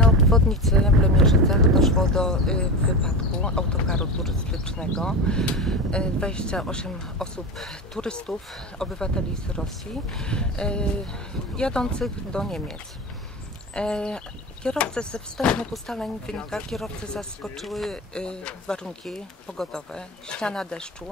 obwodnicy w Lemierzycach doszło do y, wypadku autokaru turystycznego. Y, 28 osób, turystów, obywateli z Rosji, y, jadących do Niemiec. Y, Kierowcę ze wstępnych ustaleń wynika, kierowcy zaskoczyły y, warunki pogodowe, ściana deszczu.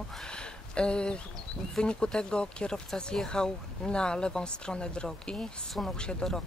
Y, W wyniku tego kierowca zjechał na lewą stronę drogi, zsunął się do rowu.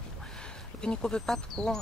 W wyniku wypadku y,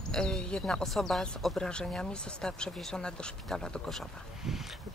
jedna osoba z obrażeniami została przewieziona do szpitala do Gorzowa.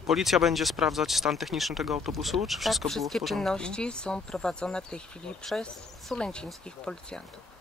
Policja będzie sprawdzać stan techniczny tego autobusu, czy Tak, wszystko było w wszystkie czynności są prowadzone w tej chwili przez sulęcińskich policjantów.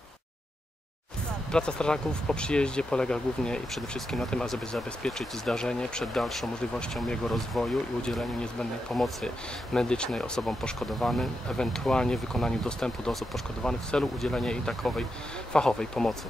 Praca strażaków po przyjeździe polega głównie i przede wszystkim na tym, aby zabezpieczyć zdarzenie przed dalszą możliwością jego rozwoju i udzieleniu niezbędnej pomocy medycznej osobom poszkodowanym, ewentualnie wykonaniu dostępu do osób poszkodowanych w celu udzielenia jej takowej fachowej pomocy.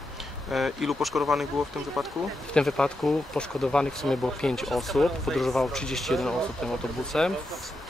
E, Ilu poszkodowanych było w tym wypadku? W tym wypadku poszkodowanych w sumie było 5 osób, podróżowało 31 osób tym autobusem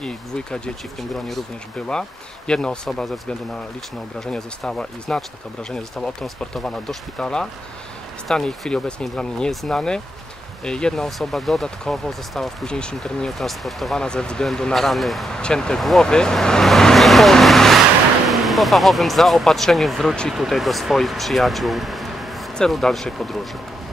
i dwójka dzieci w tym gronie również była. Jedna osoba ze względu na liczne obrażenia została i znaczne te obrażenia została odtransportowana do szpitala. Stan jej w chwili obecnej dla mnie nie jest znany. Jedna osoba dodatkowo została w późniejszym terminie transportowana ze względu na rany cięte głowy i po, po fachowym zaopatrzeniu wróci tutaj do swoich przyjaciół celu dalszej podróży.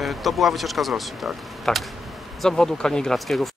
E, To była wycieczka z Rosji, tak? Tak, z obwodu kaliningradzkiego.